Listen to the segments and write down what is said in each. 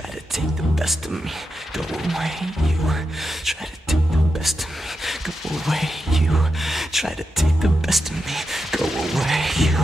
try to take the best of me. Go away, you try to take the best of me. Go away, you try to take the best of me. Go away, you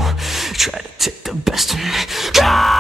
try to take the best of me. Go!